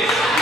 Peace.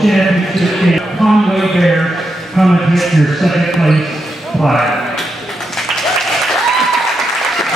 16. Conway Bear, come and get your second place flag.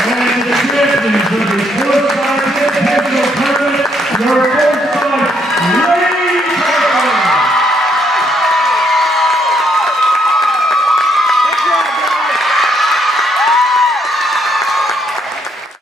And the captains of the Pencil Tournament, your first